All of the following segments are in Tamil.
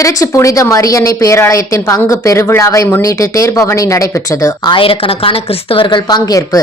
திருச்சி புனித மரியன்னை பேராலயத்தின் பங்கு பெருவிழாவை முன்னிட்டு தேர்பவனி நடைபெற்றது. ஆயிரக்கணக்கான கிறிஸ்தவர்கள் பங்கேற்பு.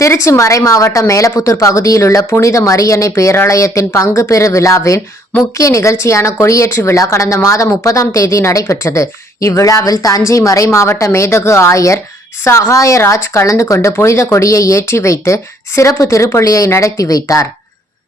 திருச்சி மறைமாவட்டம் மேலப்புத்தூர் பகுதியில் உள்ள புனித மரியன்னை பேராலயத்தின் பங்கு பெரு விழாவின் முக்கிய நிகழ்ச்சியான கொடியேற்று விழா கடந்த மாதம் முப்பதாம் தேதி நடைபெற்றது. இவ்விழாவில் தஞ்சை மறைமாவட்ட மேதகு ஆயர் சகாயராஜ் கலந்து கொண்டு புனித கொடியை ஏற்றி வைத்து சிறப்பு திருப்பள்ளியை நடத்தி வைத்தார்.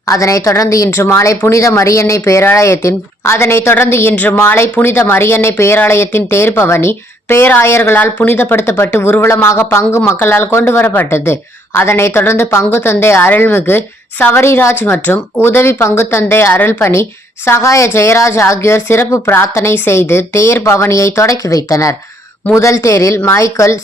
அதனைத் தொடர்ந்து இன்று மாலை புனித மரியன்னை பேராலயத்தின் அதனைத் தொடர்ந்து இன்று மாலை புனித மரியன்னை பேராலயத்தின் தேர்பவனி பேராயர்களால் புனிதப்படுத்தப்பட்டு ஊர்வலமாக பங்கு மக்களால் கொண்டு வரப்பட்டது. அதனைத் தொடர்ந்து பங்கு தந்தை அருள்மிகு சவரிராஜ் மற்றும் உதவி பங்கு தந்தை அருள்பணி சகாய ஜெயராஜ் ஆகியோர் சிறப்பு பிரார்த்தனை செய்து தேர் பவனியை தொடக்கி வைத்தனர். முதல் தேரில் மைக்கேல்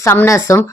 சம்னஸும்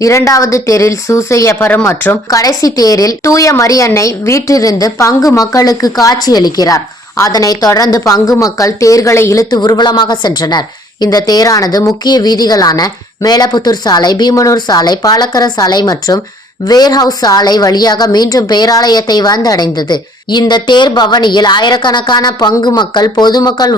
இரண்டாவது தேரில் சூசையப்பரம் மற்றும் கடைசி தேரில் தூய மரியன்னை வீட்டிலிருந்து பங்கு மக்களுக்கு காட்சியளிக்கிறார் அதனைத் தொடர்ந்து பங்கு மக்கள் தேர்களை இழுத்து ஊர்வலமாக சென்றனர். இந்த தேரானது முக்கிய வீதிகளான மேலப்புத்தூர் சாலை பீமனூர் சாலை பாலக்கர சாலை மற்றும் வேர்ஹவுஸ் சாலை வழியாக மீண்டும் பேராலயத்தை வந்து அடைந்தது இந்த தேர் பவனியில் ஆயிரக்கணக்கான பங்கு மக்கள் பொதுமக்கள்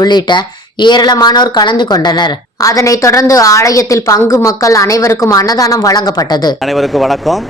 உள்ளிட்ட ஏராளமானோர் கலந்து கொண்டனர். அதனைத் தொடர்ந்து ஆலயத்தில் பங்கு மக்கள் அனைவருக்கும் அன்னதானம் வழங்கப்பட்டது. அனைவருக்கும் வணக்கம்.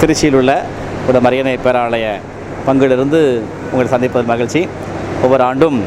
திருச்சியில் உள்ள ஒரு மரியனை பேராலய பங்கிலிருந்து உங்களை சந்திப்பது மகிழ்ச்சி. ஒவ்வொரு ஆண்டும்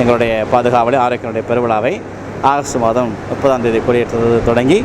எங்களுடைய பாதுகாவலை ஆரோக்கியனுடைய பெருவிழாவை ஆகஸ்ட் மாதம் முப்பதாம் தேதி கொடியேற்றது தொடங்கி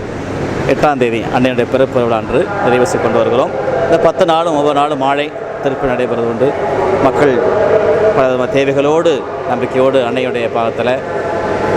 எட்டாம் தேதி அன்னையுடைய பெருப்பெருவிழா அன்று நிறைவு செய்து கொண்டு வருகிறோம். இந்த பத்து நாளும் ஒவ்வொரு நாளும் மாலை திருப்பி நடைபெறுவது உண்டு. மக்கள் பல தேவைகளோடு நம்பிக்கையோடு அன்னையுடைய பாகத்தில்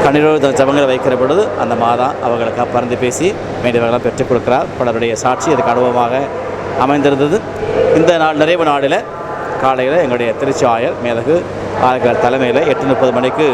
கண்ணீரோடு ஜபங்களை வைக்கிற பொழுது அந்த மாதா அவர்களுக்கு பறந்து பேசி வேண்டியவர்களாம் பெற்றுக் கொடுக்கிறார். பலருடைய சாட்சி அதுக்கு அனுபவமாக அமைந்திருந்தது. இந்த நாள் நிறைவு நாளில் காலையில் எங்களுடைய திருச்சி ஆயர் மேலகு ஆயர்கள் தலைமையில் எட்டு முப்பது மணிக்கு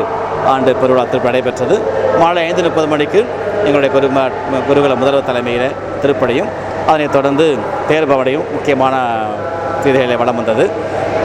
ஆண்டு பெருவிழா திருப்பி நடைபெற்றது. மாலை ஐந்து முப்பது மணிக்கு எங்களுடைய குருமா குருகுல முதல்வர் தலைமையில் திருப்படியும் அதனைத் தொடர்ந்து தேர்பவடையும் முக்கியமான தீதிகளை வளம் வந்தது.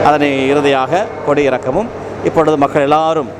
அதனை இறுதியாக கொடி இறக்கமும் இப்பொழுது மக்கள் எல்லாரும்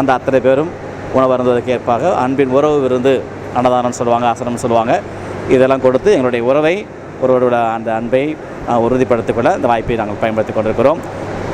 அந்த அத்தனை பேரும் உணவு அருந்துவதற்கு ஏற்பாக அன்பின் உறவு விருந்து அன்னதானம் சொல்லுவாங்க ஆசனம் சொல்லுவாங்க. இதெல்லாம் கொடுத்து எங்களுடைய உறவை ஒருவரோட அந்த அன்பை அஹ், உறுதிப்படுத்திக் கொள்ள இந்த வாய்ப்பை நாங்கள் பயன்படுத்திக் கொண்டிருக்கிறோம்.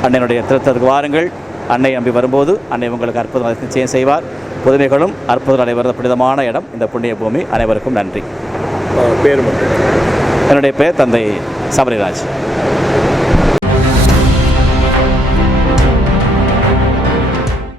அன்னையினுடைய திருத்தத்துக்கு வாருங்கள். அன்னை நம்பி வரும்போது அன்னை உங்களுக்கு அற்புதம் நிச்சயம் செய்வார். புதுமைகளும் அற்புதம் நடைபெறும் புனிதமான இடம். இந்த புண்ணிய பூமி அனைவருக்கும் நன்றி. பேர் என்னுடைய பெயர் தந்தை சபரிராஜ்